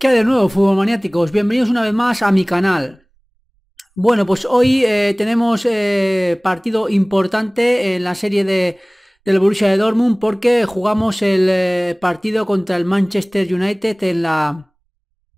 ¿Qué de nuevo, fútbol maniáticos? Bienvenidos una vez más a mi canal. Bueno, pues hoy eh, tenemos eh, partido importante en la serie de, del Borussia de Dortmund porque jugamos el eh, partido contra el Manchester United en la,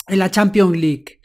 en la Champions League.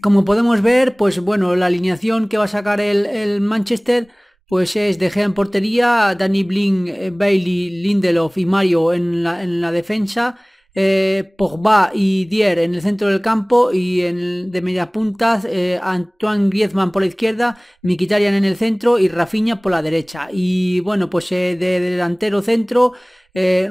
como podemos ver, pues bueno, la alineación que va a sacar el Manchester pues es De Gea en portería, Danny Blin, eh, Bailey, Lindelof y Mario en la, defensa, eh, Pogba y Dier en el centro del campo y en, de media punta eh, Antoine Griezmann por la izquierda, Mikitarian en el centro y Rafinha por la derecha. Y bueno, pues de, delantero centro,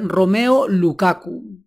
Romeo Lukaku.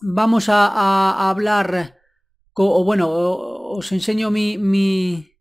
vamos a, hablar, o bueno, os enseño mi mi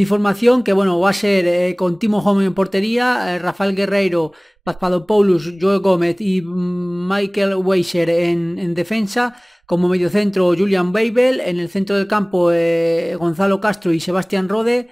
información, que bueno, va a ser eh, con Timo Home en portería, eh, Rafael Guerreiro, Papadopoulos, Joe Gómez y mm, Michael Weiser en, defensa. Como mediocentro, Julian Babel. En el centro del campo, eh, Gonzalo Castro y Sebastián Rode.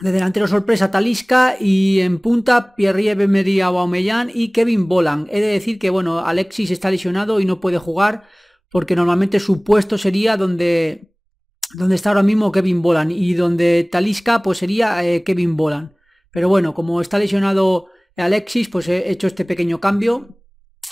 De delantero sorpresa, Talisca. Y en punta, Pierre Mería Aubameyang y Kevin Bolan. He de decir que, bueno, Alexis está lesionado y no puede jugar porque normalmente su puesto sería donde donde está ahora mismo Kevin Bolan y donde Talisca pues sería eh, Kevin Bolan. Pero bueno, como está lesionado Alexis, pues he hecho este pequeño cambio,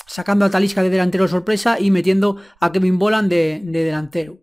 sacando a Talisca de delantero sorpresa y metiendo a Kevin Bolan de, delantero.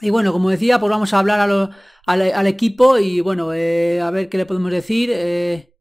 Y bueno, como decía, pues vamos a hablar al, equipo y bueno, eh, a ver qué le podemos decir. Eh,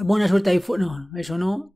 buena suerte ahí. No, eso no.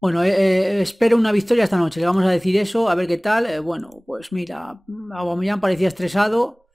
Bueno, eh, eh, espero una victoria esta noche. Le vamos a decir eso, a ver qué tal. Eh, bueno, pues mira, Aubameyang parecía estresado.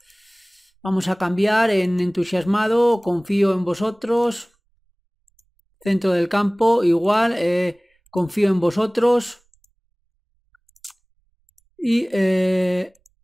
Vamos a cambiar en entusiasmado. Confío en vosotros. Centro del campo, igual. confío en vosotros. Y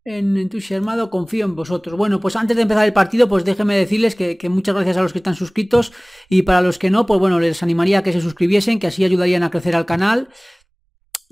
entusiasmado, confío en vosotros. Bueno, pues antes de empezar el partido, pues déjenme decirles que, muchas gracias a los que están suscritos y para los que no, pues bueno, les animaría a que se suscribiesen, que así ayudarían a crecer al canal.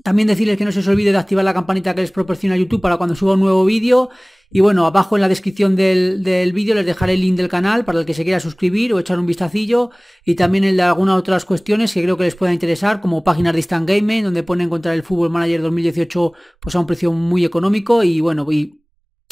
También decirles que no se os olvide de activar la campanita que les proporciona YouTube para cuando suba un nuevo vídeo. Y bueno, abajo en la descripción del, vídeo les dejaré el link del canal para el que se quiera suscribir o echar un vistacillo. Y también el de algunas otras cuestiones que creo que les pueda interesar, como páginas de Instant Gaming, donde pueden encontrar el Fútbol Manager 2018 pues a un precio muy económico. Y bueno, y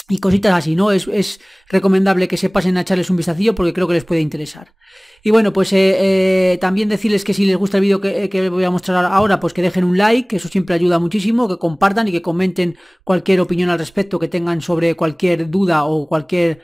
y cositas así, ¿no? Es, es, recomendable que se pasen a echarles un vistacillo porque creo que les puede interesar. Y bueno, pues eh, eh, también decirles que si les gusta el vídeo que, que, voy a mostrar ahora, pues que dejen un like, que eso siempre ayuda muchísimo, que compartan y que comenten cualquier opinión al respecto que tengan sobre cualquier duda o cualquier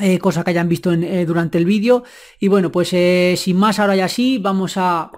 eh, cosa que hayan visto durante el vídeo. Y bueno, pues sin más ahora ya sí, vamos a,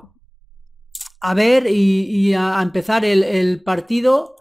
a ver y, a, empezar el partido.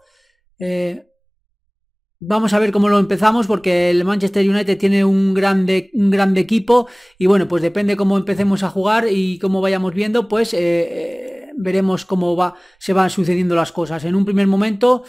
Vamos a ver cómo lo empezamos porque el Manchester United tiene un grande, un grande equipo y bueno, pues depende cómo empecemos a jugar y cómo vayamos viendo, pues eh, eh, veremos cómo va, se van sucediendo las cosas. En un primer momento,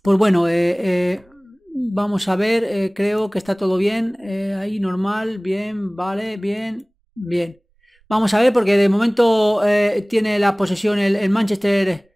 pues bueno, eh, vamos a ver, creo que está todo bien, ahí normal, bien, vale, bien, bien. Vamos a ver porque de momento tiene la posesión el Manchester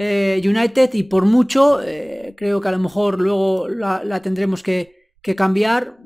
eh, United y por mucho eh, creo que a lo mejor luego la, tendremos que, cambiar.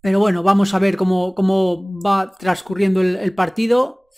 Pero bueno, vamos a ver cómo, cómo va transcurriendo el, partido.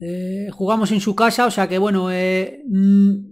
Eh, jugamos en su casa, o sea que bueno, mm,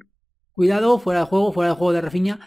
cuidado, fuera de juego, fuera de juego de Refiña.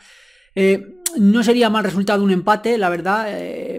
no sería mal resultado un empate, la verdad,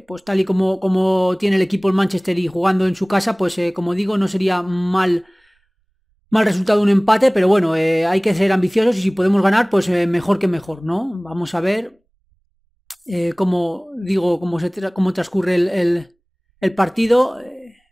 pues tal y como, como tiene el equipo el Manchester y jugando en su casa, pues como digo, no sería mal mal resultado un empate, pero bueno, eh, hay que ser ambiciosos y si podemos ganar, pues eh, mejor que mejor, ¿no? Vamos a ver eh, cómo, digo, cómo, se cómo transcurre el, partido.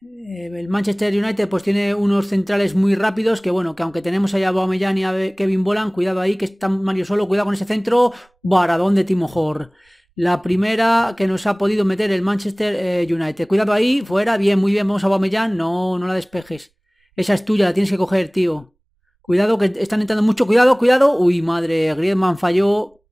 el Manchester United pues tiene unos centrales muy rápidos que bueno, que aunque tenemos allá a y a Kevin Bolan, cuidado ahí que está Mario solo, cuidado con ese centro, Baradón de Timo Hor. La primera que nos ha podido meter el Manchester United. Cuidado ahí, fuera, bien, muy bien, vamos a no, no la despejes. Esa es tuya, la tienes que coger, tío. Cuidado, que están entrando mucho. Cuidado, cuidado. Uy, madre, Griezmann falló.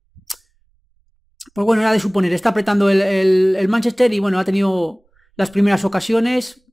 Pues bueno, era de suponer. Está apretando el, Manchester y bueno, ha tenido las primeras ocasiones.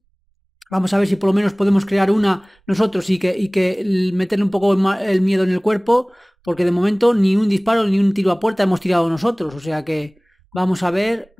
Vamos a ver si por lo menos podemos crear una nosotros y que, y que meterle un poco el miedo en el cuerpo. Porque de momento ni un disparo ni un tiro a puerta hemos tirado nosotros. O sea que vamos a ver.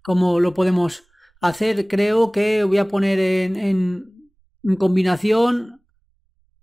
cómo lo podemos hacer. Creo que voy a poner en combinación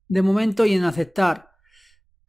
de momento y en aceptar.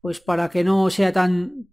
Pues para que no sea tan...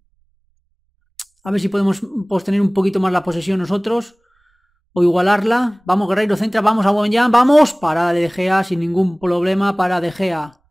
A ver si podemos tener un poquito más la posesión nosotros. O igualarla. Vamos, Guerreiro Centra. Vamos a ya Vamos. Para De Gea. Sin ningún problema para De Gea.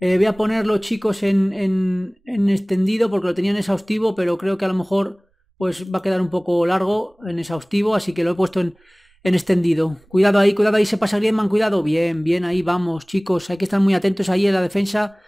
Eh, voy a ponerlo, chicos, en, en, extendido porque lo tenía en exhaustivo. Pero creo que a lo mejor pues va a quedar un poco largo en exhaustivo. Así que lo he puesto en, en extendido. Cuidado ahí, cuidado ahí. Se pasa Griezmann. Cuidado. Bien, bien. Ahí vamos, chicos. Hay que estar muy atentos ahí en la defensa.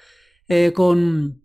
Eh, con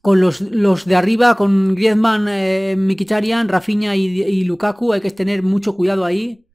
con los, los, de arriba, con Griezmann, eh, Mikitarian, Rafinha y, Lukaku, hay que tener mucho cuidado ahí.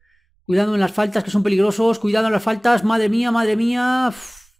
Cuidado en las faltas que son peligrosos, cuidado en las faltas, madre mía, madre mía.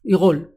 y gol.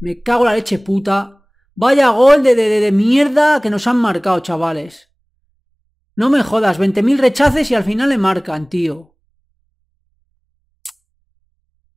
Me cago la leche puta. Vaya gol de, de, de, mierda que nos han marcado, chavales. No me jodas, 20.000 rechaces y al final le marcan, tío.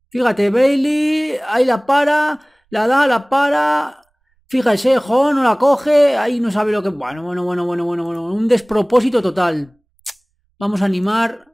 Fíjate, Bailey, ahí la para, la da, la para, Fíjese, Jo no la coge, ahí no sabe lo que... Bueno, bueno, bueno, bueno, bueno, bueno, un despropósito total. Vamos a animar.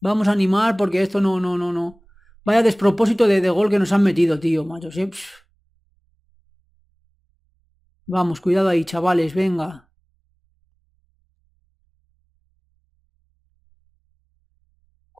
Vamos a animar porque esto no, no, no, no. Vaya despropósito de, gol que nos han metido, tío, macho. Vamos, cuidado ahí, chavales, venga.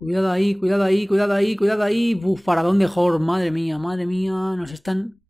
Cuidado ahí, cuidado ahí, cuidado ahí, cuidado ahí. Uf, para dónde, Jor, madre mía, madre mía, nos están...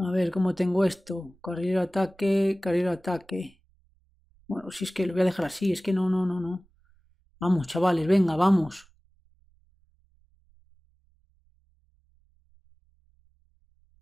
A ver, ¿cómo tengo esto? Carrera ataque, carrera ataque. Bueno, si es que lo voy a dejar así, es que no, no, no, no. Vamos, chavales, venga, vamos.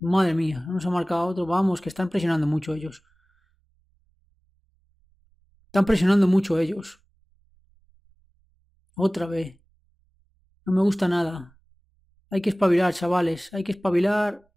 Madre mía, no nos ha marcado otro. Vamos, que están presionando mucho ellos. Están presionando mucho ellos. Otra vez. No me gusta nada. Hay que espabilar, chavales. Hay que espabilar.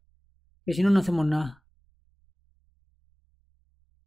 Que si no, no hacemos nada.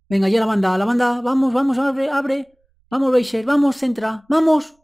Venga, ya la banda, la banda. Vamos, vamos, abre, abre. Vamos, Beiser, vamos, centra. Vamos.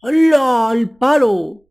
¡Hola! ¡Al palo!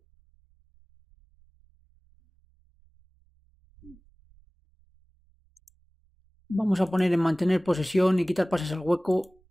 Vamos a poner en mantener posesión y quitar pases al hueco.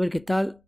Ver qué tal.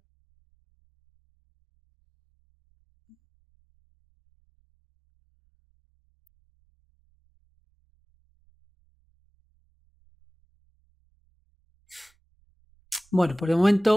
Bueno, por de momento,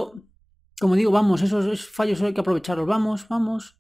como digo, vamos, esos, fallos hay que aprovecharlos. Vamos, vamos.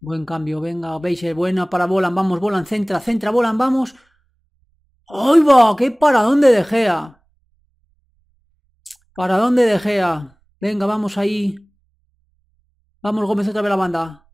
Buen cambio, venga, Beiser, buena para Volan, vamos, Volan, centra, centra, Volan, vamos. ¡Ay va! ¡Qué para dónde dejea! ¿Para dónde dejea? Venga, vamos ahí. Vamos, Gómez, otra vez la banda.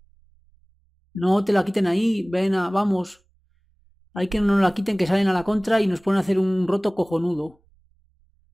No te la quiten ahí, ven, vamos. Hay que no nos la quiten, que salen a la contra y nos pueden hacer un roto cojonudo.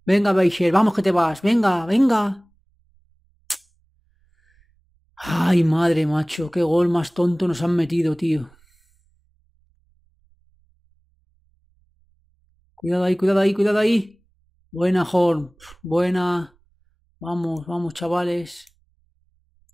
Venga, Beisher, vamos que te vas. Venga, venga. Ay, madre, macho, qué gol más tonto nos han metido, tío. Cuidado ahí, cuidado ahí, cuidado ahí. Buena, Horn. Buena. Vamos, vamos, chavales.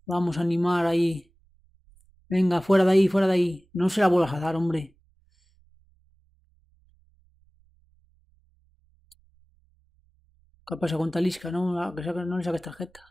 Vamos a animar ahí. Venga, fuera de ahí, fuera de ahí. No se la vuelvas a dar, hombre. ¿Qué pasa con Talisca? No, no le saques tarjeta.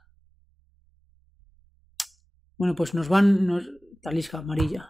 Bueno, pues nos van... Nos, Talisca, amarilla.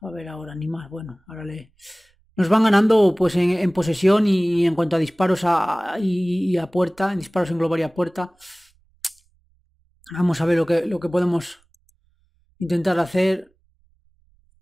A ver ahora, ni más. Bueno, ahora le... Nos van ganando pues en, posesión y, en cuanto a disparos a, y, a puerta, en disparos en global y a puerta. Vamos a ver lo que, podemos intentar hacer.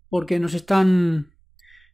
Porque nos están...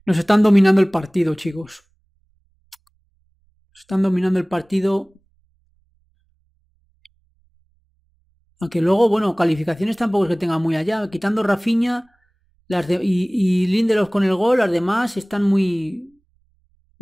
Nos están dominando el partido, chicos. Están dominando el partido. Aunque luego, bueno, calificaciones tampoco es que tenga muy allá. Quitando Rafiña las de, y, y Lindelof con el gol, las demás están muy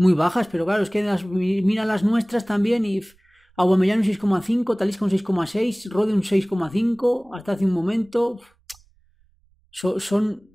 muy bajas, pero claro, es que mira las nuestras también y Aubameyang un 6,5, Talisca un 6,6, Rode un 6,5, hasta hace un momento. son,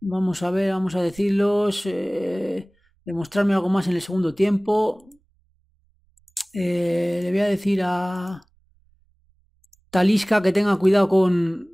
vamos a ver, vamos a decirlos. Eh, demostrarme algo más en el segundo tiempo. Eh, le voy a decir a Talisca que tenga cuidado con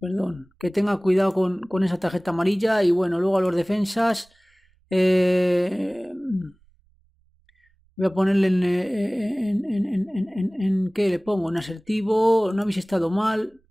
Perdón. Que tenga cuidado con, esa tarjeta amarilla. Y bueno, luego a los defensas. Eh, voy a ponerle en, en, en, ¿Qué le pongo? En asertivo. No habéis estado mal.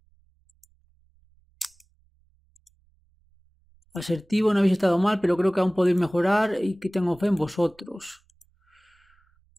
Asertivo, no habéis estado mal, pero creo que aún podéis mejorar y que tengo fe en vosotros.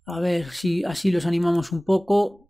A ver si así los animamos un poco.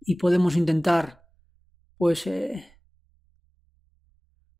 Y podemos intentar, pues, eh,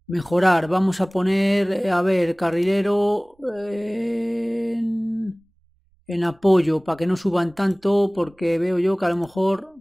mejorar. Vamos a poner, eh, a ver, carrilero eh, en, apoyo, para que no suban tanto, porque veo yo que a lo mejor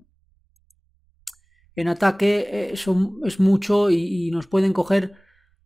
en ataque es mucho y, nos pueden coger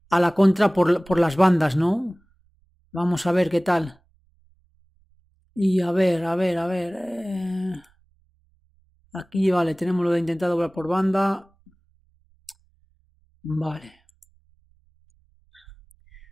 a la contra por, por las bandas, ¿no? Vamos a ver qué tal. Y a ver, a ver, a ver. Aquí, vale, tenemos lo de intentar doblar por banda. Vale.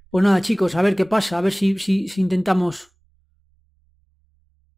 Pues nada, chicos, a ver qué pasa. A ver si, si, intentamos.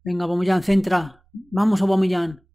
Venga, Bomellán, centra. Vamos a Bomellán.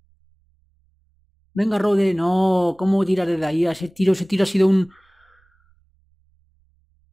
Venga, Rode. No, ¿cómo tirar desde ahí? Ese tiro, ese tiro ha sido un...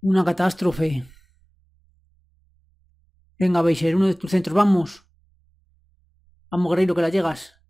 Una catástrofe. Venga, Beiser, uno de tus centros, vamos. Vamos, Guerreiro, que la llegas.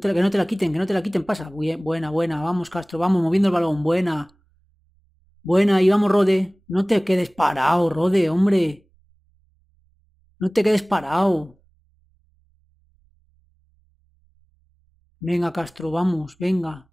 Que no te la quiten, que no te la quiten, pasa. buena, buena, vamos, Castro, vamos, moviendo el balón, buena. Buena, y vamos, Rode. No te quedes parado, Rode, hombre. No te quedes parado. Venga, Castro, vamos, venga.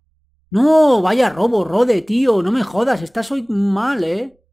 No, vaya robo, Rode, tío, no me jodas, estás hoy mal, ¿eh?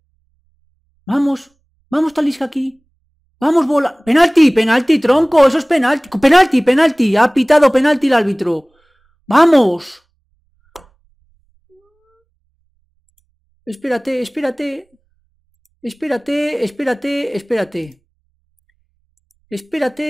Vamos, vamos, Talisca aquí. Vamos, bola. Penalti, penalti, tronco. Eso es penalti. Penalti, penalti. Ha pitado penalti el árbitro. Vamos. Espérate, espérate. Espérate, espérate, espérate. Espérate.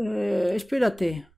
Eh, espérate.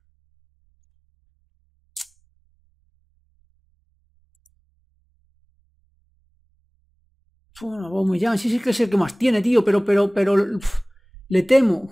Bueno, ya, sí, sí que es el que más tiene, tío, pero, pero, pero, le temo.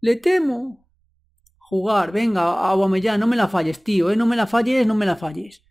le temo. Jugar, venga, Aubameyang, no me la falles, tío, ¿eh? No me la falles, no me la falles.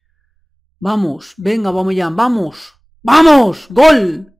Vamos, venga, Aubameyang, vamos. ¡Vamos! ¡Gol!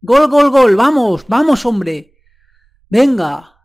¡Gol, gol, gol! ¡Vamos! ¡Vamos, hombre! ¡Venga!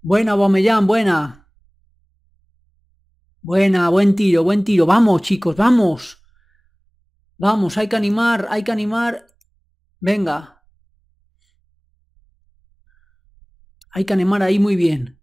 Buena, Aubameyang, buena. Buena, buen tiro, buen tiro. Vamos, chicos, vamos. Vamos, hay que animar, hay que animar. Venga. Hay que animar ahí muy bien.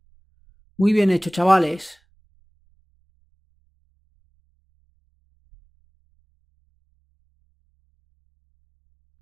Muy bien hecho, chavales.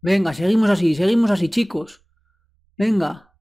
Venga, seguimos así, seguimos así, chicos. Venga.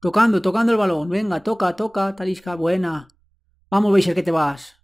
Tocando, tocando el balón. Venga, toca, toca, Talisca, buena. Vamos, Beiser, que te vas.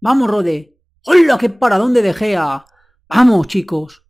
Vamos, Rode. ¡Hola, qué para dónde dejé a... Vamos, chicos.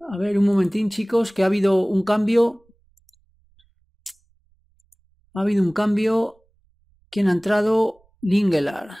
A ver, un momentín, chicos, que ha habido un cambio. Ha habido un cambio. ¿Quién ha entrado? Lingelar.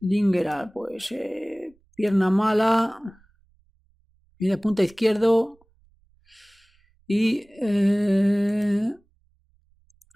Lingelar, pues... Eh, pierna mala. Mira, punta izquierdo. Y eh,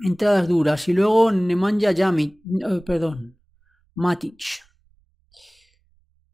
entradas duras. Y luego Nemanja Yami, eh, perdón, Matic.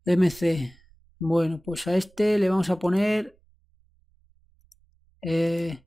MC. Bueno, pues a este le vamos a poner eh,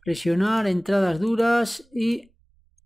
presionar, entradas duras y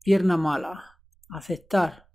pierna mala. Aceptar.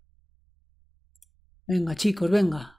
Venga, chicos, venga.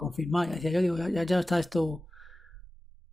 Confirmar. Ya decía yo, ya, ya está esto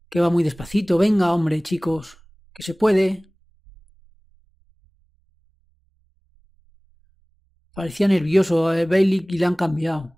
que va muy despacito. Venga, hombre, chicos, que se puede. Parecía nervioso eh, Bailey y le han cambiado.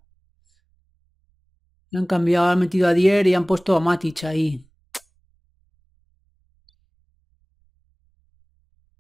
Le han cambiado, han metido a Dier y han puesto a Matic ahí.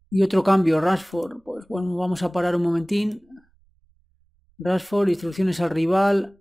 Y otro cambio, Rashford. Pues bueno, vamos a parar un momentín. Rashford, instrucciones al rival.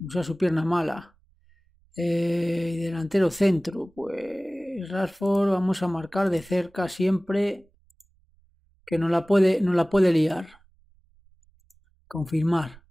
Usa su pierna mala. Eh, delantero centro, pues Rashford vamos a marcar de cerca siempre que no la puede, no la puede liar. Confirmar.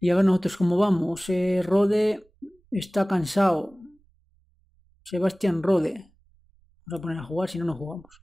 Y a ver nosotros cómo vamos. Eh, Rode está cansado. Sebastián Rode. Vamos a poner a jugar si no, no jugamos.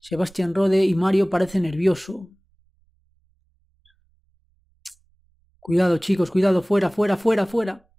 Sebastián Rode y Mario parece nervioso. Cuidado, chicos, cuidado, fuera, fuera, fuera, fuera.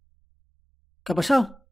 ¿Qué ha pasado?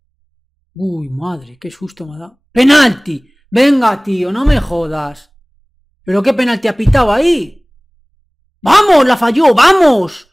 Uy, madre, qué susto me ha dado. ¡Penalti! Venga, tío, no me jodas. ¿Pero qué penalti ha pitado ahí? ¡Vamos! ¡La falló! ¡Vamos!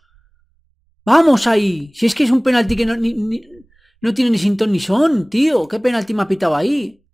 ¡Vamos ahí! Si es que es un penalti que no, no tiene ni sin ni son, tío. ¿Qué penalti me ha pitado ahí?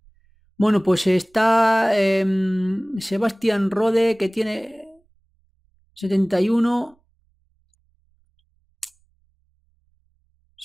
Bueno, pues está em, Sebastián Rode, que tiene 71.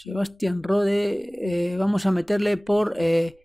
Sebastián Rode, eh, vamos a meterle por eh,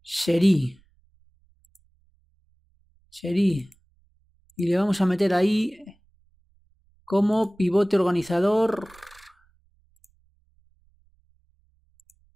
Seri. Seri. Y le vamos a meter ahí como pivote organizador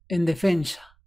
en defensa.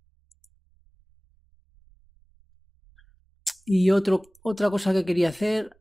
Y otra cosa que quería hacer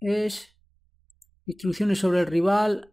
es instrucciones sobre el rival.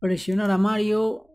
Presionar a Mario.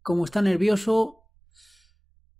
Como está nervioso,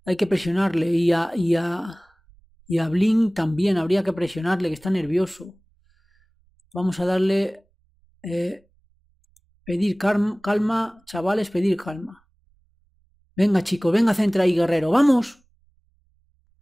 hay que presionarle. Y a, y a, y a Blink también habría que presionarle, que está nervioso. Vamos a darle... Eh, pedir calma, chavales, pedir calma. Venga, chico, venga, centra ahí, guerrero. ¡Vamos!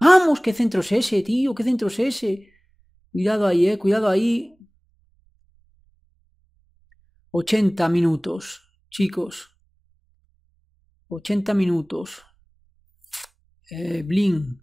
¡Vamos! ¿Qué centro es ese, tío? ¿Qué centro es ese? Cuidado ahí, eh. Cuidado ahí. 80 minutos, chicos. 80 minutos. Eh, Blin.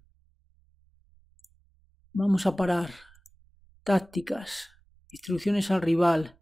Vamos a parar. Tácticas. Instrucciones al rival.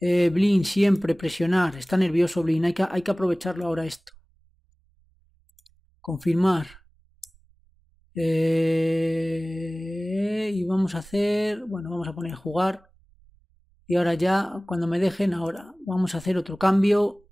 Eh, Blin, siempre presionar. Está nervioso Blin. Hay que, aprovecharlo ahora esto. Confirmar. Eh, y vamos a hacer, bueno, vamos a poner jugar. Y ahora ya, cuando me dejen, ahora vamos a hacer otro cambio.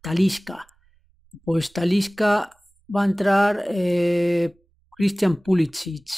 Talisca. Pues Talisca va a entrar eh, Christian Pulisic.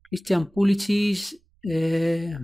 Christian Pulisic. Eh,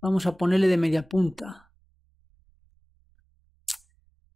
vamos a ponerle de media punta.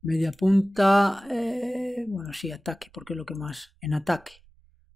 Media punta. Eh, bueno, sí, ataque, porque es lo que más. En ataque.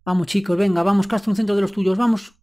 Vamos, chicos, venga, vamos, Castro, un centro de los tuyos, vamos.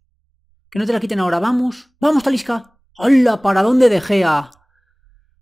Que no te la quiten ahora, vamos. Vamos, Talisca. ¡Hola! ¿Para dónde dejea?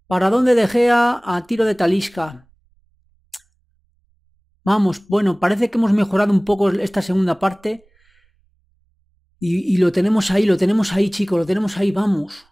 ¿Para dónde dejea a tiro de Talisca? Vamos, bueno, parece que hemos mejorado un poco esta segunda parte. Y, y lo tenemos ahí, lo tenemos ahí, chicos, lo tenemos ahí, vamos.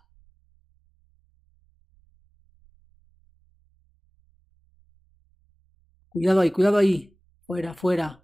Cuidado ahí, cuidado ahí. Fuera, fuera.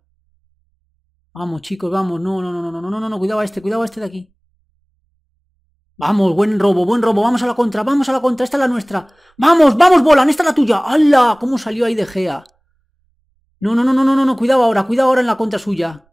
Vamos, chicos, vamos. No, no, no, no, no, no, no, no. Cuidado a este, cuidado a este de aquí. Vamos, buen robo, buen robo. Vamos a la contra, vamos a la contra. Esta es la nuestra. Vamos, vamos, Bolan. Esta es la tuya. ¡Hala! ¿Cómo salió ahí de Gea? No, no, no, no, no, no, no. Cuidado ahora, cuidado ahora en la contra suya.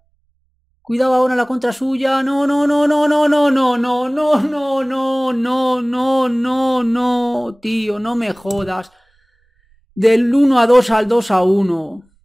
Cuidado ahora en la contra suya. No, no, no, no, no, no, no, no, no, no, no, no, no, no, no, tío, no me jodas. Del 1 a 2 al 2 a 1.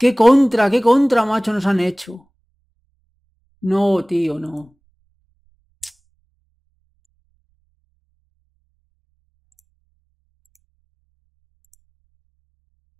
¿Qué contra, qué contra, macho, nos han hecho? No, tío, no.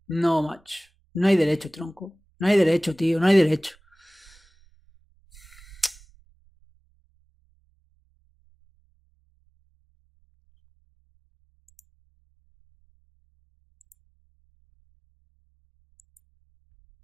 No, macho. No hay derecho, tronco. No hay derecho, tío, no hay derecho.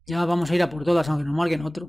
Ya vamos a ir a por todas, aunque nos marquen otro.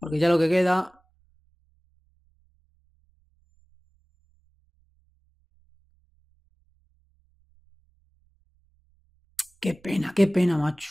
Porque ya lo que queda... Qué pena, qué pena, macho.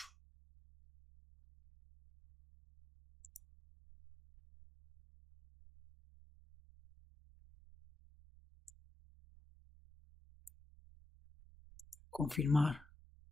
Confirmar.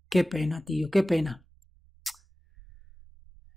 Qué pena, tío, qué pena.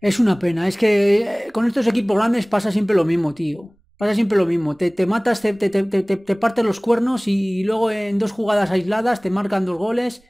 Es una pena, es que eh, con estos equipos grandes pasa siempre lo mismo, tío. Pasa siempre lo mismo. Te, te matas, te, te, te, partes los cuernos y luego en dos jugadas aisladas te marcan dos goles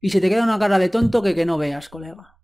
y se te queda una cara de tonto que, que no veas, colega.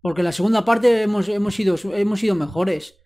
Porque en la segunda parte hemos, hemos, sido, hemos sido mejores.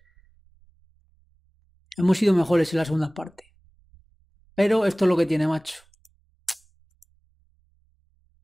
Hemos sido mejores en la segunda parte. Pero esto es lo que tiene, macho.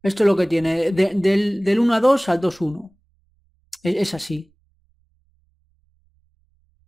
Esto es lo que tiene. del, del 1 a 2 al 2 1. Es, es así.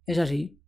Es así.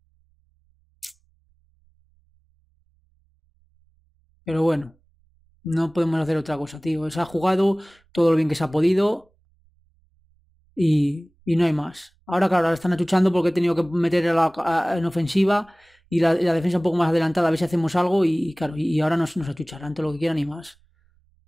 Pero bueno, no podemos hacer otra cosa, tío. Se ha jugado todo lo bien que se ha podido y, y no hay más. Ahora, claro, ahora están achuchando porque he tenido que meter en ofensiva y la, defensa un poco más adelantada a ver si hacemos algo y, claro, y, ahora nos, nos achucharán todo lo que quieran y más.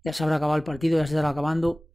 Ya se habrá acabado el partido, ya se estará acabando.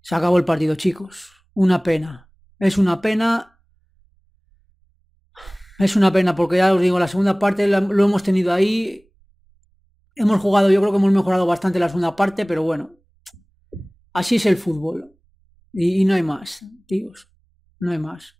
Se acabó el partido, chicos. Una pena. Es una pena es una pena porque ya os digo, la segunda parte lo hemos tenido ahí. Hemos jugado, yo creo que hemos mejorado bastante la segunda parte, pero bueno, así es el fútbol. Y, no hay más, tíos. No hay más.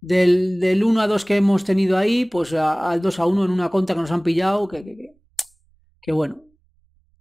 Del, del 1 a 2 que hemos tenido ahí, pues al 2 a 1 en una contra que nos han pillado, que, que bueno.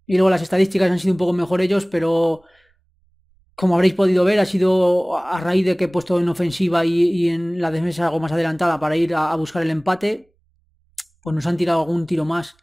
Y luego las estadísticas han sido un poco mejor ellos, pero como habréis podido ver, ha sido a raíz de que he puesto en ofensiva y, en la defensa algo más adelantada para ir a, buscar el empate, pues nos han tirado algún tiro más.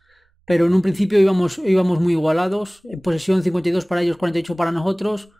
Pero en un principio íbamos, íbamos muy igualados, en posesión 52 para ellos, 48 para nosotros.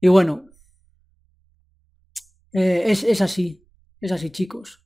Y bueno, eh, es, así, es así chicos.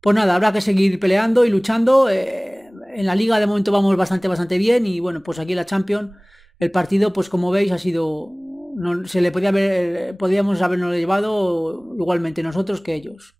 Pues nada, habrá que seguir peleando y luchando. Eh, en la liga de momento vamos bastante, bastante bien y bueno, pues aquí en la Champions el partido, pues como veis, ha sido no, se le podía haber, podíamos habernos llevado igualmente nosotros que ellos.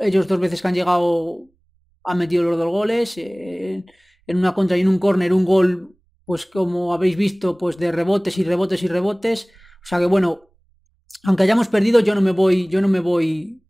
Ellos dos veces que han llegado han metido los dos goles, eh, en una contra y en un córner un gol, pues como habéis visto, pues de rebotes y rebotes y rebotes. O sea que bueno, aunque hayamos perdido, yo no me voy, yo no me voy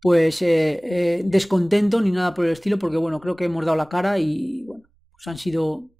pues eh, eh, descontento ni nada por el estilo, porque bueno, creo que hemos dado la cara y bueno, pues han sido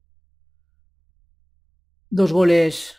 dos goles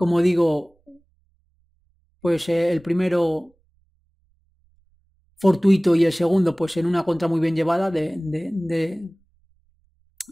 como digo, pues eh, el primero fortuito y el segundo pues en una contra muy bien llevada de,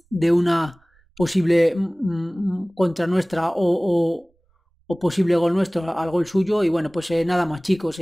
de, una posible mm, mm, contra nuestra o, posible gol nuestro al gol suyo y bueno pues nada más chicos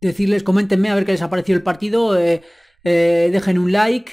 decirles coméntenme a ver qué les ha parecido el partido dejen un like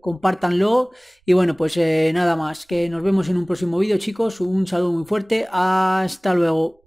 compártanlo y bueno pues eh, nada más que nos vemos en un próximo vídeo chicos un saludo muy fuerte hasta luego